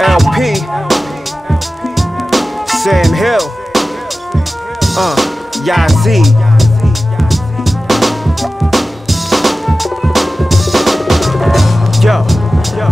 LP, Sam Hill, uh, Yazzie. Yo,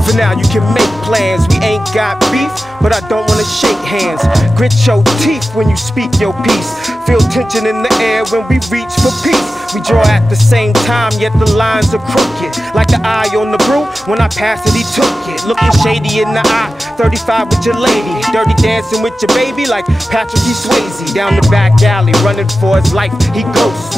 for now you can make plans. Ain't got beef, but I don't wanna shake hands. Grit your teeth when you speak your piece. Feel tension in the air when we reach for peace. We draw at the same time, yet the lines are crooked. Like the eye on the brew, when I passed it, he took it. Looking shady in the eye, 35 with your lady. Dirty dancing with your baby, like Patrick E. Swayze. Down the back alley, running for his life, he ghosts.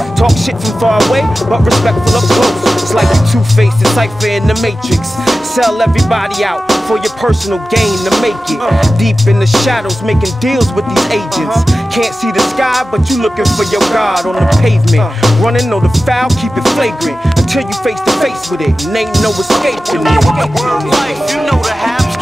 Talk shit from far away, but respectful up close. It's like you two faced cipher in the matrix. Sell everybody out for your personal gain to make it. Deep in the shadows, making deals with these agents. Can't see the sky, but you looking for your God on the pavement. Running know the foul, keep it flagrant until you face to face with it. And ain't no escaping it. Word life, you know the haps.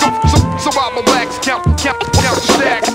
So, so, so I relax, count, count, count the stacks.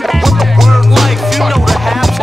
Word life, you know the haps.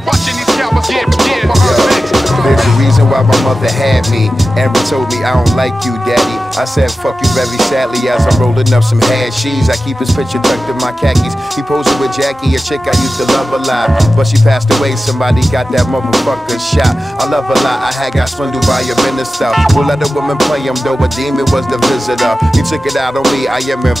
Watching these cowards get, get behind backs. There's a reason why my mother had me. Amber told me I don't like you, daddy. I said fuck you very sadly as I'm rolling up some hashies. I keep his picture tucked in my khakis. He posing with Jackie, a chick I used to love a lot. But she passed away, somebody got that motherfucker shot. I love a lot, I had got swindled by a minister. Who let a woman play him, though a demon was the visitor. He took it out on me, I am of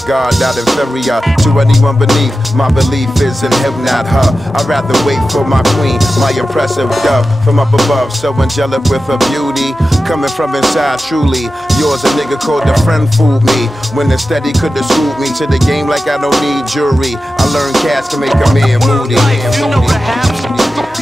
God, not inferior to anyone beneath. My belief is in him, not her. I'd rather wait for my queen, my impressive dove from up above. So angelic with her beauty, coming from inside, truly. Yours, a nigga called the friend fooled me. When instead he could've schooled me to the game like I don't need jury. I learned cats can make a man moody. you know the.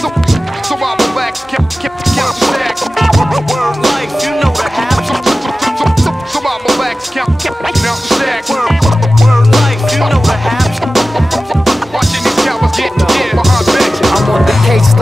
So, so, so I relax, count, count the stacks. Word life, you know the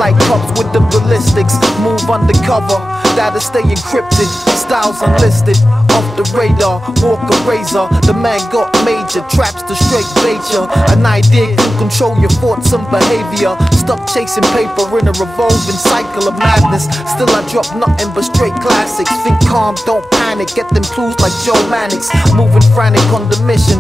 like cups with the ballistics. Move undercover, that'll stay encrypted. Styles unlisted, off the radar. Walk a razor, the man got major. Traps to straight ya. An idea can control your thoughts and behavior. Stuck chasing paper in a revolving cycle of madness. Still, I drop nothing but straight classics. Think calm, don't panic. Get them clues like Joe Mannix. Moving frantic on the mission.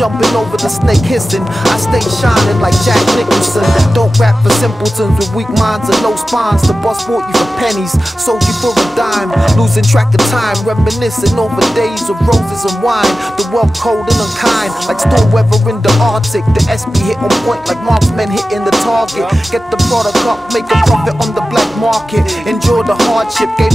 Jumping over the snake hissing. I stay shining like Jack Nicholson. Don't rap for simpletons with weak minds and no spines. The boss bought you for pennies, sold you for a dime. Losing track of time, reminiscing over days of roses and wine. The world cold and unkind, like storm weather in the Arctic. The SB hit on point like marksmen hitting the target. Get the product up, make a profit on the black market. Enjoy the hardship, gain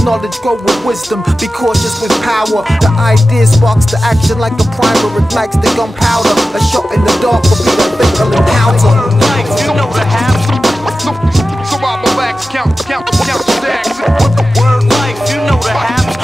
knowledge, grow with wisdom. Be cautious with power. The idea sparks the action like a primer, ignites the gunpowder. A shot in the dark will be a count, count. Word life, you know the haps.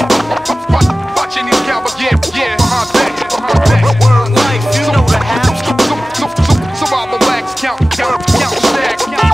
These yeah, yeah. Word life, you know the. So, wax, count, count, count stacks.